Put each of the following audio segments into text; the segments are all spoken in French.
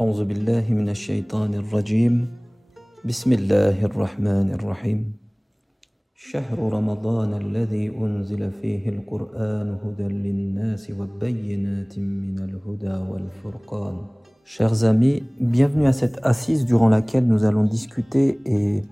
أعوذ بالله من الشيطان الرجيم بسم الله الرحمن الرحيم شهر رمضان الذي أنزل فيه القرآن هدى للناس وبينات من الهدى والفرقان Chers amis, bienvenue à cette assise durant laquelle nous allons discuter et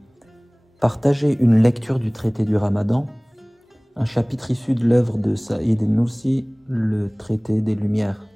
partager une lecture du traité du Ramadan, un chapitre issu de l'œuvre de Saïd el-Nursi, le traité des Lumières,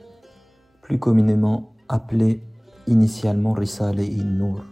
plus communément appelé initialement Risale in-Nur.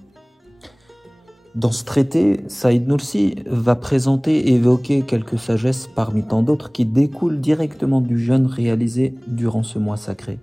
Dans ce traité, Saïd Nursi va présenter et évoquer quelques sagesses parmi tant d'autres qui découlent directement du jeûne réalisé durant ce mois sacré.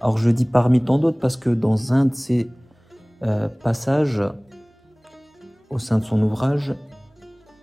Alors je dis parmi tant d'autres parce que dans un de ces euh, passages, au sein de son ouvrage,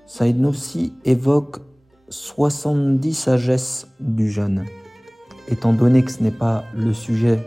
Saïd Nursi évoque 70 sagesses du jeûne. Étant donné que ce n'est pas le sujet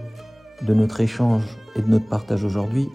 de notre échange et de notre partage aujourd'hui,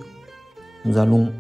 nous allons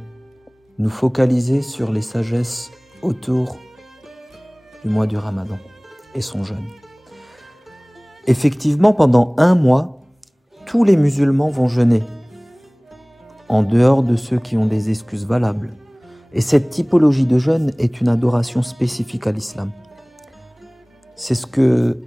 nous focaliser sur les sagesses autour du mois du Ramadan et son jeûne. Effectivement, pendant un mois, tous les musulmans vont jeûner, en dehors de ceux qui ont des excuses valables. Et cette typologie de jeûne est une adoration spécifique à l'islam. C'est ce que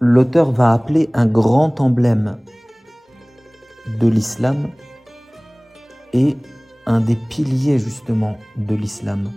l'auteur va appeler un grand emblème de l'islam et un des piliers justement de l'islam.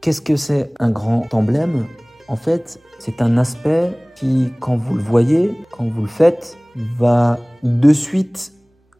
Qu'est-ce que c'est un grand emblème? En fait, c'est un aspect qui, quand vous le voyez, quand vous le faites, va de suite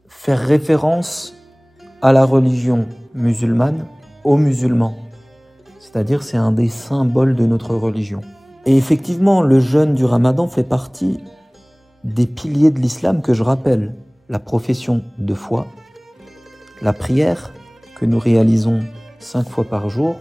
faire référence à la religion musulmane, aux musulmans. C'est-à-dire c'est un des symboles de notre religion. Et effectivement, le jeûne du ramadan fait partie des piliers de l'islam que je rappelle la profession de foi, la prière que nous réalisons cinq fois par jour,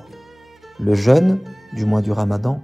le jeûne du mois du Ramadan,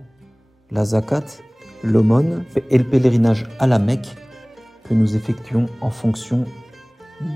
la zakat, l'aumône et le pèlerinage à la Mecque que nous effectuons en fonction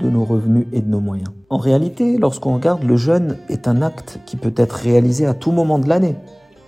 de nos revenus et de nos moyens. En réalité, lorsqu'on regarde, le jeûne est un acte qui peut être réalisé à tout moment de l'année.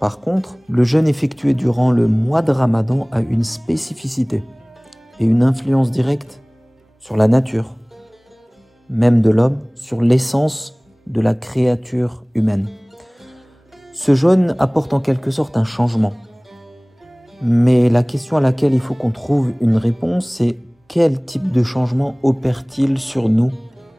Par contre, le jeûne effectué durant le mois de Ramadan a une spécificité et une influence directe sur la nature, même de l'homme, sur l'essence de la créature humaine. Ce jeûne apporte en quelque sorte un changement. Mais la question à laquelle il faut qu'on trouve une réponse, c'est quel type de changement opère-t-il sur nous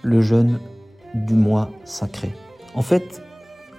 le jeûne du mois sacré? En fait,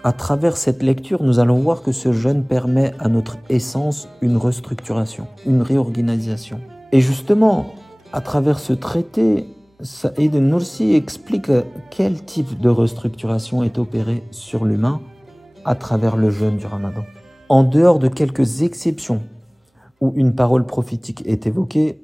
à travers cette lecture, nous allons voir que ce jeûne permet à notre essence une restructuration, une réorganisation. Et justement, à travers ce traité, Saïd Nursi explique quel type de restructuration est opérée sur l'humain à travers le jeûne du ramadan. En dehors de quelques exceptions où une parole prophétique est évoquée,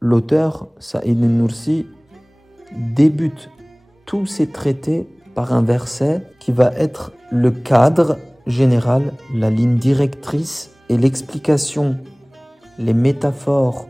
l'auteur Saïd Nursi débute tous ses traités par un verset qui va être le cadre général, la ligne directrice et l'explication, les métaphores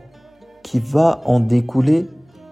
qui va en découler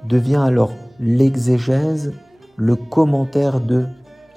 devient alors l'exégèse, le commentaire de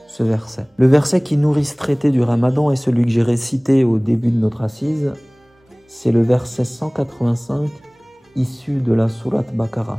ce verset. Le verset qui nourrit ce traité du ramadan est celui que j'ai récité au début de notre assise. C'est le verset 185 issu de la sourate Bakara,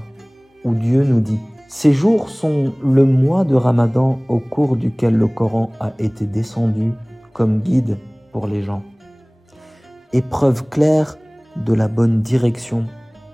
où Dieu nous dit Ces jours sont le mois de ramadan au cours duquel le Coran a été descendu comme guide pour les gens. Épreuve claire de la bonne direction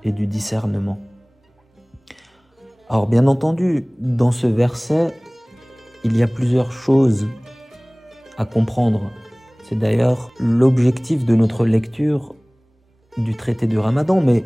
et du discernement. Alors bien entendu, dans ce verset, il y a plusieurs choses à comprendre. C'est d'ailleurs l'objectif de notre lecture du traité du Ramadan, mais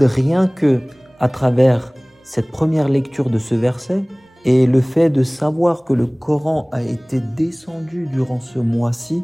rien que à travers cette première lecture de ce verset et le fait de savoir que le Coran a été descendu durant ce mois-ci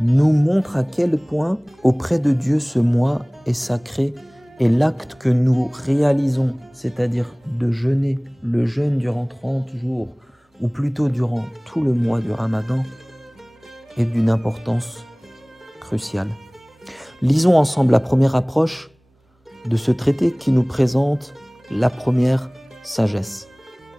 nous montre à quel point auprès de Dieu ce mois est sacré et l'acte que nous réalisons, c'est-à-dire de jeûner le jeûne durant 30 jours, ou plutôt durant tout le mois du ramadan, est d'une importance cruciale. Lisons ensemble la première approche de ce traité qui nous présente la première sagesse.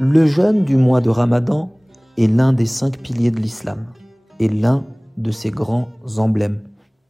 Le jeûne du mois de ramadan est l'un des cinq piliers de l'islam et l'un de ses grands emblèmes,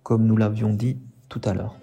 comme nous l'avions dit tout à l'heure.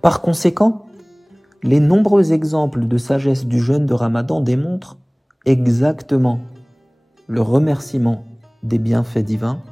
Par conséquent, Les nombreux exemples de sagesse du jeûne de Ramadan démontrent exactement le remerciement des bienfaits divins,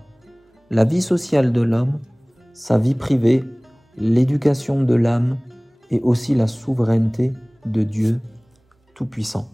la vie sociale de l'homme, sa vie privée, l'éducation de l'âme et aussi la souveraineté de Dieu Tout-Puissant.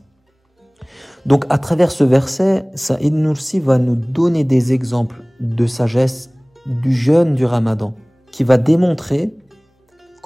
Donc à travers ce verset, Saïd Nursi va nous donner des exemples de sagesse du jeûne du ramadan, qui va démontrer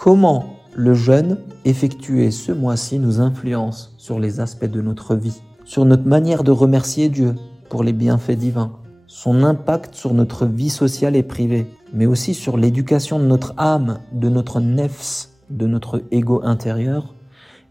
comment le jeûne effectué ce mois-ci nous influence sur les aspects de notre vie, sur notre manière de remercier Dieu pour les bienfaits divins, son impact sur notre vie sociale et privée, mais aussi sur l'éducation de notre âme, de notre nefs, de notre ego intérieur,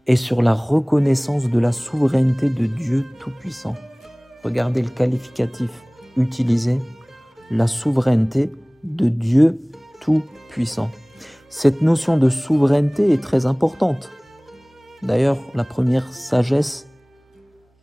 et sur la reconnaissance de la souveraineté de Dieu Tout-Puissant. Regardez le qualificatif utilisé, la souveraineté de Dieu Tout-Puissant. Cette notion de souveraineté est très importante. D'ailleurs, la première sagesse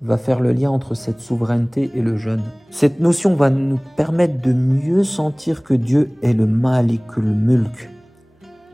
va faire le lien entre cette souveraineté et le jeûne. Cette notion va nous permettre de mieux sentir que Dieu est le Malikul Mulk,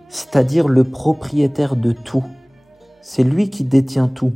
c'est-à-dire le propriétaire de tout. C'est lui qui détient tout.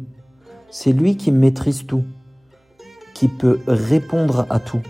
C'est lui qui maîtrise tout, qui peut répondre à tout.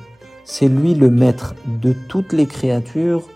C'est lui le maître de toutes les créatures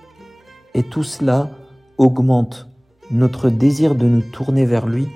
et tout cela augmente notre désir de nous tourner vers lui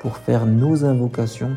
pour faire nos invocations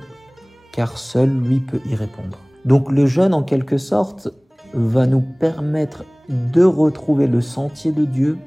car seul lui peut y répondre. Donc le jeûne en quelque sorte va nous permettre de retrouver le sentier de Dieu,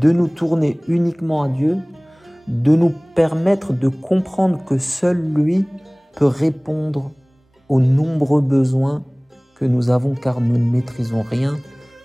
de nous tourner uniquement à Dieu de nous permettre de comprendre que seul lui peut répondre aux nombreux besoins que nous avons car nous ne maîtrisons rien.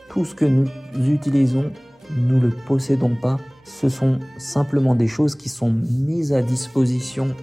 Tout ce que nous utilisons, nous ne le possédons pas. Ce sont simplement des choses qui sont mises à disposition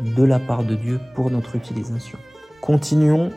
de la part de Dieu pour notre utilisation. Continuons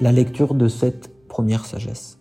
la lecture de cette première sagesse.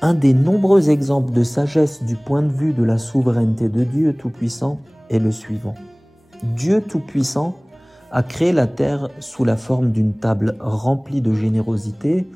Un des nombreux exemples de sagesse du point de vue de la souveraineté de Dieu Tout-Puissant est le suivant. Dieu Tout-Puissant a créé la terre sous la forme d'une table remplie de générosité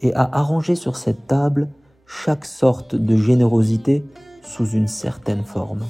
et a arrangé sur cette table chaque sorte de générosité sous une certaine forme.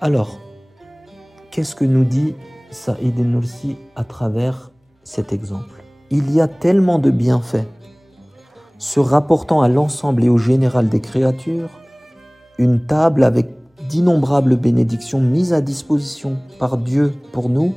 Alors, qu'est-ce que nous dit Saïd Nursi à travers cet exemple? Il y a tellement de bienfaits se rapportant à l'ensemble et au général des créatures, une table avec d'innombrables bénédictions mises à disposition par Dieu pour nous,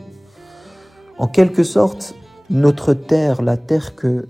en quelque sorte, notre terre, la terre que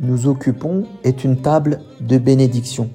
nous occupons, est une table de bénédictions.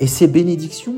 Et ces bénédictions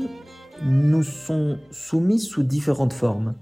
nous sont soumises sous différentes formes.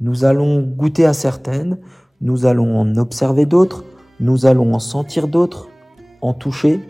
Nous allons goûter à certaines, nous allons en observer d'autres, nous allons en sentir d'autres, en toucher,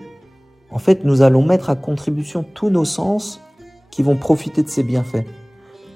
en fait, nous allons mettre à contribution tous nos sens qui vont profiter de ces bienfaits.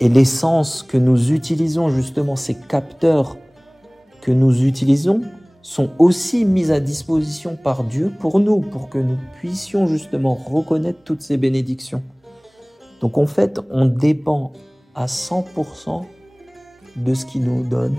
Et les sens que nous utilisons, justement, ces capteurs que nous utilisons, sont aussi mis à disposition par Dieu pour nous, pour que nous puissions justement reconnaître toutes ces bénédictions. Donc en fait, on dépend à 100% de ce qu'il nous donne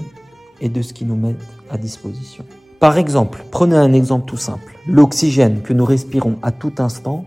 et de ce qu'il nous met à disposition. Par exemple, prenez un exemple tout simple. L'oxygène que nous respirons à tout instant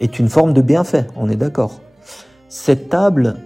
est une forme de bienfait, on est d'accord. Cette table,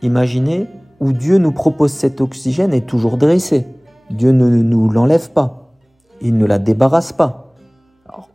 imaginez, où Dieu nous propose cet oxygène est toujours dressée. Dieu ne nous l'enlève pas. Il ne la débarrasse pas.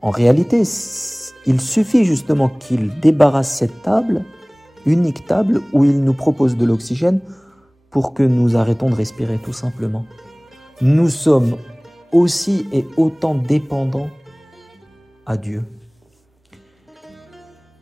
en réalité, il suffit justement qu'il débarrasse cette table, unique table, où il nous propose de l'oxygène pour que nous arrêtons de respirer tout simplement. Nous sommes aussi et autant dépendant à Dieu.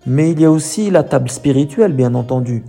Mais il y a aussi la table spirituelle, bien entendu,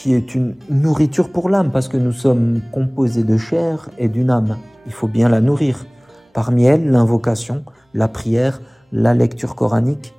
qui est une nourriture pour l'âme, parce que nous sommes composés de chair et d'une âme. Il faut bien la nourrir. Parmi elles, l'invocation, la prière, la lecture coranique.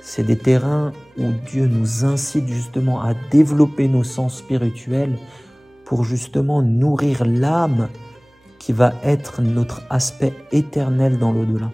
C'est des terrains où Dieu nous incite justement à développer nos sens spirituels pour justement nourrir l'âme qui va être notre aspect éternel dans l'au-delà.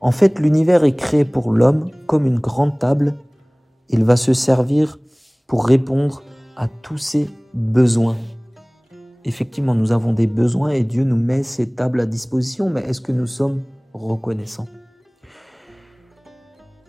En fait, l'univers est créé pour l'homme comme une grande table. Il va se servir pour répondre à tous ses besoins. Effectivement, nous avons des besoins et Dieu nous met ces tables à disposition, mais est-ce que nous sommes reconnaissants?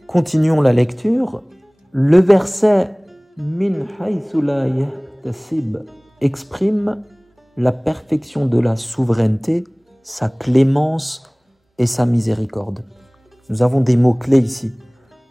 Continuons la lecture. Le verset Min Yahtasib exprime la perfection de la souveraineté, sa clémence et sa miséricorde. Nous avons des mots-clés ici.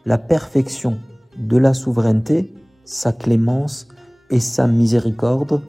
La perfection de la souveraineté, sa clémence et sa miséricorde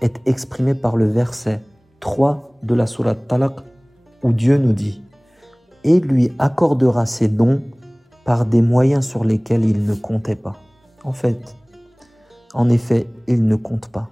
est exprimée par le verset 3 de la Sourate Talaq où Dieu nous dit Et lui accordera ses dons par des moyens sur lesquels il ne comptait pas. En fait, en effet, il ne compte pas.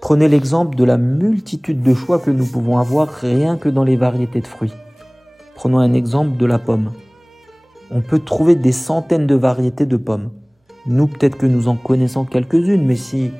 Prenez l'exemple de la multitude de choix que nous pouvons avoir rien que dans les variétés de fruits. Prenons un exemple de la pomme on peut trouver des centaines de variétés de pommes. Nous, peut-être que nous en connaissons quelques-unes, mais si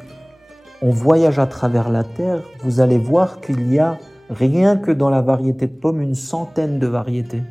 on voyage à travers la Terre, vous allez voir qu'il y a rien que dans la variété de pommes une centaine de variétés.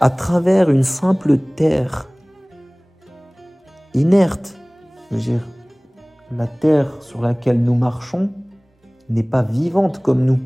À travers une simple terre inerte, je veux dire, la terre sur laquelle nous marchons n'est pas vivante comme nous.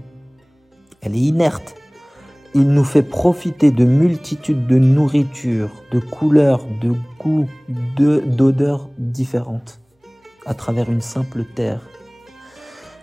Elle est inerte il nous fait profiter de multitudes de nourritures, de couleurs, de goûts, d'odeurs différentes à travers une simple terre.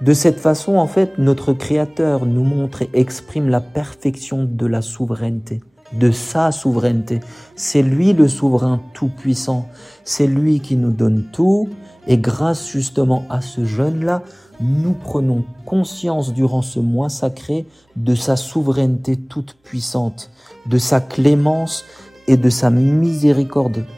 De cette façon, en fait, notre Créateur nous montre et exprime la perfection de la souveraineté, de sa souveraineté. C'est lui le souverain tout-puissant. C'est lui qui nous donne tout. Et grâce justement à ce jeune-là, nous prenons conscience durant ce mois sacré de sa souveraineté toute puissante, de sa clémence et de sa miséricorde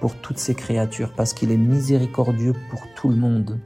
pour toutes ses créatures, parce qu'il est miséricordieux pour tout le monde.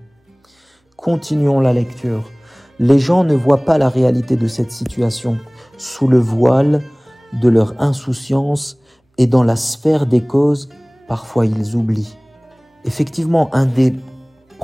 Continuons la lecture. Les gens ne voient pas la réalité de cette situation sous le voile de leur insouciance et dans la sphère des causes, parfois ils oublient. Effectivement, un des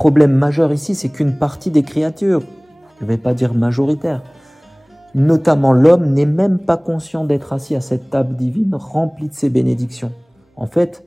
problème majeur ici, c'est qu'une partie des créatures, je ne vais pas dire majoritaire, notamment l'homme, n'est même pas conscient d'être assis à cette table divine remplie de ses bénédictions. En fait,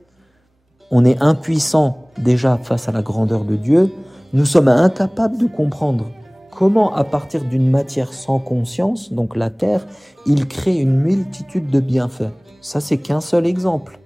on est impuissant déjà face à la grandeur de Dieu, nous sommes incapables de comprendre comment, à partir d'une matière sans conscience, donc la terre, il crée une multitude de bienfaits. Ça, c'est qu'un seul exemple.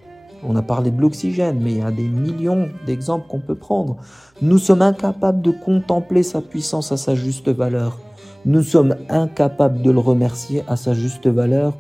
On a parlé de l'oxygène, mais il y a des millions d'exemples qu'on peut prendre. Nous sommes incapables de contempler sa puissance à sa juste valeur. Nous sommes incapables de le remercier à sa juste valeur.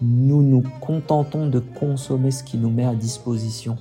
Nous nous contentons de consommer ce qui nous met à disposition.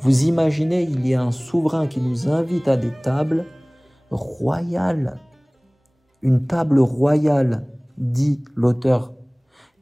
Vous imaginez, il y a un souverain qui nous invite à des tables royales. Une table royale, dit l'auteur.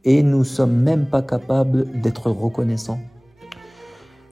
Et nous sommes même pas capables d'être reconnaissants.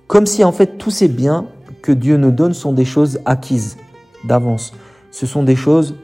Comme si en fait tous ces biens que Dieu nous donne sont des choses acquises d'avance. Ce sont des choses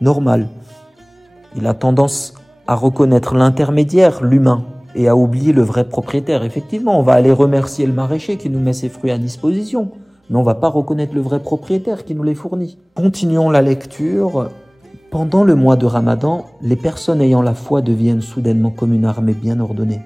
normales. Il a tendance à reconnaître l'intermédiaire, l'humain, et à oublier le vrai propriétaire. Effectivement, on va aller remercier le maraîcher qui nous met ses fruits à disposition, mais on va pas reconnaître le vrai propriétaire qui nous les fournit. Continuons la lecture. Pendant le mois de Ramadan, les personnes ayant la foi deviennent soudainement comme une armée bien ordonnée.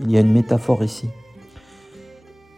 Il y a une métaphore ici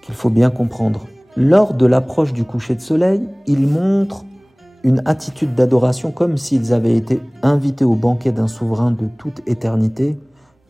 qu'il faut bien comprendre. Lors de l'approche du coucher de soleil, ils montrent une attitude d'adoration comme s'ils avaient été invités au banquet d'un souverain de toute éternité.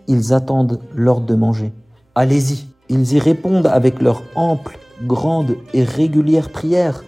Ils attendent l'ordre de manger. Allez-y. Ils y répondent avec leur ample, grande et régulière prière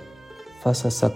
face à sa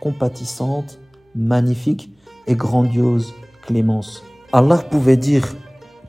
compatissante, magnifique et grandiose clémence. Allah pouvait dire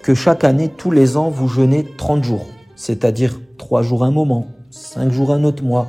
que chaque année, tous les ans, vous jeûnez 30 jours c'est-à-dire trois jours un moment, cinq jours un autre mois,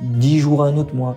dix jours un autre mois.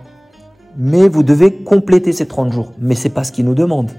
Mais vous devez compléter ces 30 jours. Mais c'est pas ce qu'il nous demande.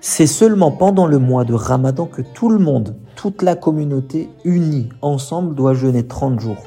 C'est seulement pendant le mois de Ramadan que tout le monde, toute la communauté unie ensemble doit jeûner 30 jours.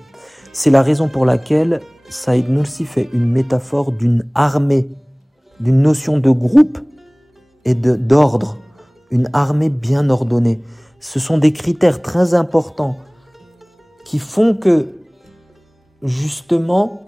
C'est la raison pour laquelle Saïd Nursi fait une métaphore d'une armée, d'une notion de groupe et d'ordre, une armée bien ordonnée. Ce sont des critères très importants qui font que justement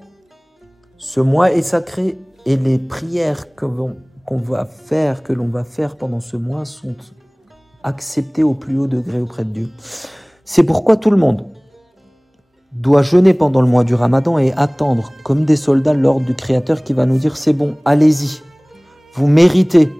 ce mois est sacré et les prières qu'on va faire, que l'on va faire pendant ce mois sont acceptées au plus haut degré auprès de Dieu. C'est pourquoi tout le monde doit jeûner pendant le mois du Ramadan et attendre comme des soldats l'ordre du Créateur qui va nous dire c'est bon, allez-y, vous méritez.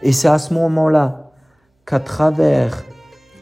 Et c'est à ce moment-là qu'à travers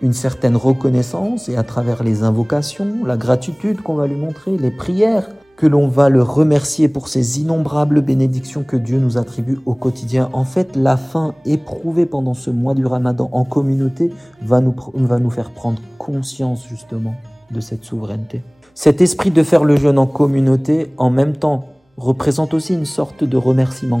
une certaine reconnaissance et à travers les invocations, la gratitude qu'on va lui montrer, les prières, que l'on va le remercier pour ces innombrables bénédictions que Dieu nous attribue au quotidien. En fait, la faim éprouvée pendant ce mois du ramadan en communauté va nous, va nous faire prendre conscience justement de cette souveraineté. Cet esprit de faire le jeûne en communauté, en même temps, représente aussi une sorte de remerciement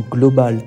global,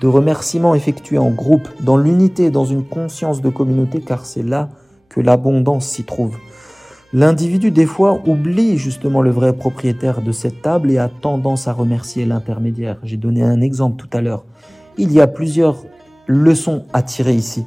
de remerciement effectué en groupe, dans l'unité, dans une conscience de communauté, car c'est là que l'abondance s'y trouve. L'individu, des fois, oublie justement le vrai propriétaire de cette table et a tendance à remercier l'intermédiaire. J'ai donné un exemple tout à l'heure. Il y a plusieurs leçons à tirer ici.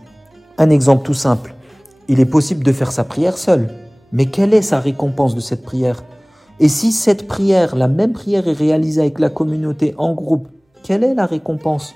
Un exemple tout simple. Il est possible de faire sa prière seul. Mais quelle est sa récompense de cette prière? Et si cette prière, la même prière, est réalisée avec la communauté en groupe, quelle est la récompense?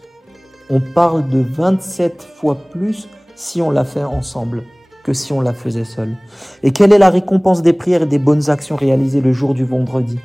On parle de 27 fois plus si on la fait ensemble que si on la faisait seule. Et quelle est la récompense des prières et des bonnes actions réalisées le jour du vendredi?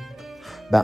Ben,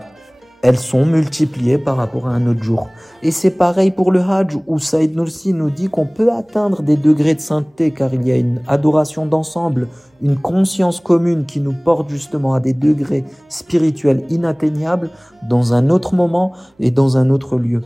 Elles sont multipliées par rapport à un autre jour. Et c'est pareil pour le Hajj, où Saïd Nursi nous dit qu'on peut atteindre des degrés de sainteté car il y a une adoration d'ensemble, une conscience commune qui nous porte justement à des degrés spirituels inatteignables dans un autre moment et dans un autre lieu.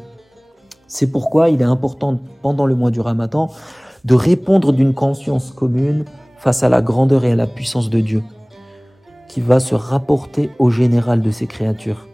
C'est pourquoi il est important pendant le mois du Ramadan de répondre d'une conscience commune face à la grandeur et à la puissance de Dieu, qui va se rapporter au général de ses créatures.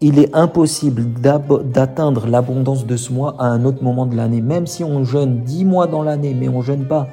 Il est impossible d'atteindre l'abondance de ce mois à un autre moment de l'année. Même si on jeûne dix mois dans l'année, mais on jeûne pas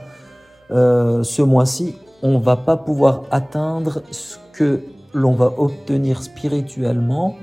euh, ce mois-ci, on va pas pouvoir atteindre ce que l'on va obtenir spirituellement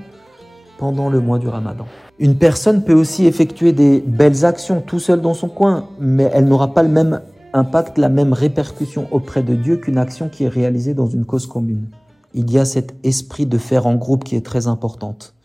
pendant le mois du Ramadan. Une personne peut aussi effectuer des belles actions tout seul dans son coin, mais elle n'aura pas le même impact, la même répercussion auprès de Dieu qu'une action qui est réalisée dans une cause commune. Il y a cet esprit de faire en groupe qui est très importante.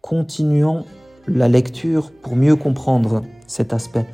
Continuons la lecture pour mieux comprendre cet aspect.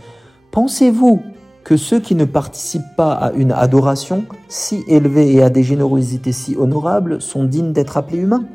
Pensez-vous que ceux qui ne participent pas à une adoration si élevée et à des générosités si honorables sont dignes d'être appelés humains?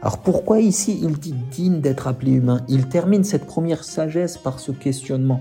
Alors pourquoi ici il dit digne d'être appelé humain? Il termine cette première sagesse par ce questionnement.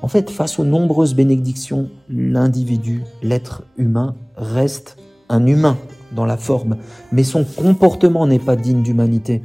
En fait, face aux nombreuses bénédictions, l'individu, l'être humain, reste un humain dans la forme, mais son comportement n'est pas digne d'humanité.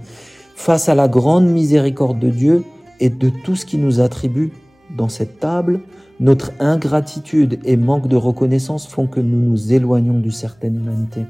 Face à la grande miséricorde de Dieu et de tout ce qui nous attribue dans cette table, notre ingratitude et manque de reconnaissance font que nous nous éloignons d'une certaine humanité.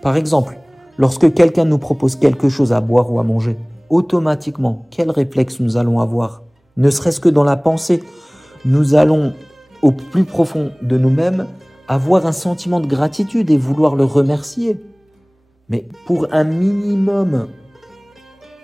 Par exemple, Lorsque quelqu'un nous propose quelque chose à boire ou à manger, automatiquement, quel réflexe nous allons avoir? Ne serait-ce que dans la pensée, nous allons au plus profond de nous-mêmes avoir un sentiment de gratitude et vouloir le remercier. Mais pour un minimum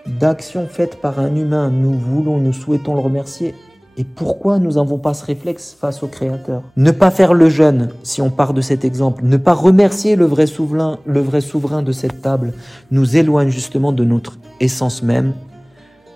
d'action faite par un humain, nous voulons, nous souhaitons le remercier et pourquoi nous n'avons pas ce réflexe face au Créateur? Ne pas faire le jeûne, si on part de cet exemple, ne pas remercier le vrai souverain, le vrai souverain de cette table, nous éloigne justement de notre essence même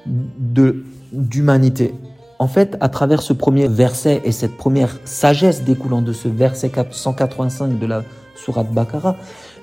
de d'humanité. En fait, à travers ce premier verset et cette première sagesse découlant de ce verset 185 de la sourate Bakara,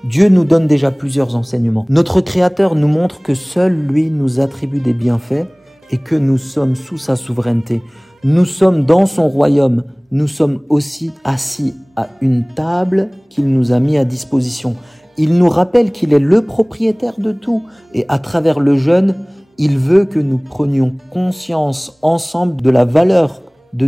Dieu nous donne déjà plusieurs enseignements. Notre Créateur nous montre que seul lui nous attribue des bienfaits et que nous sommes sous sa souveraineté. Nous sommes dans son royaume. Nous sommes aussi assis à une table qu'il nous a mis à disposition. Il nous rappelle qu'il est le propriétaire de tout et à travers le jeûne, il veut que nous prenions conscience ensemble de la valeur de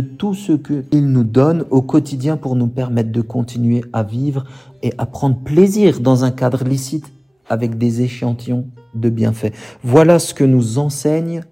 tout ce qu'il nous donne au quotidien pour nous permettre de continuer à vivre et à prendre plaisir dans un cadre licite avec des échantillons de bienfaits. Voilà ce que nous enseigne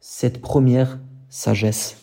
cette première sagesse.